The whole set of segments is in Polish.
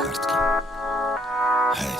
Kartki. Hej,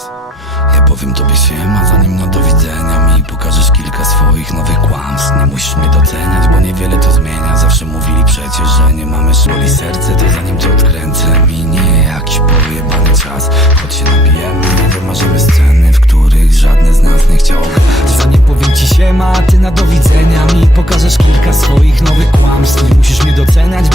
ja powiem tobie siema, zanim na do widzenia mi pokażesz kilka swoich nowych kłamstw. Nie musisz mnie doceniać, bo niewiele to zmienia. Zawsze mówili przecież, że nie mamy szuli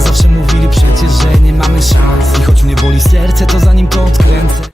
Zawsze mówili przecież, że nie mamy szans. I choć mnie boli serce, to zanim to odkręcę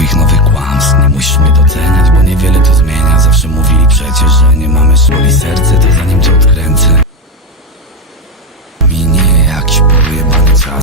Ich nowych Nie musisz mnie doceniać, bo niewiele to Zawsze mówili przecież, że nie mamy szuli serce To zanim cię odkręcę. Minie jakiś pojebany czas.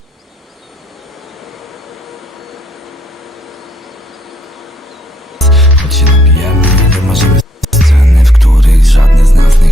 Choć się nabijemy, nie wymarzymy sceny W których żadne z nas nie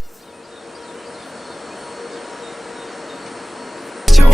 chciał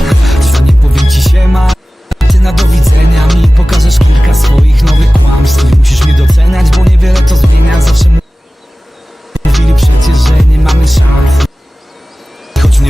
Zanim powiem ci siema, a ty na do widzenia mi pokażesz kilka swoich nowych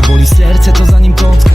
boli serce, to zanim to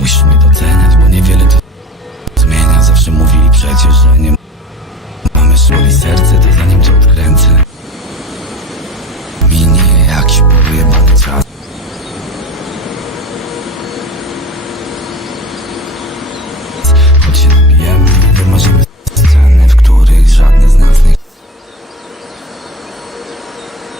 musisz mnie doceniać, bo niewiele to zmienia. Zawsze mówili przecież, że nie mamy szuli serce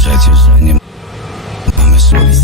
Przecież, że nie mamy słowic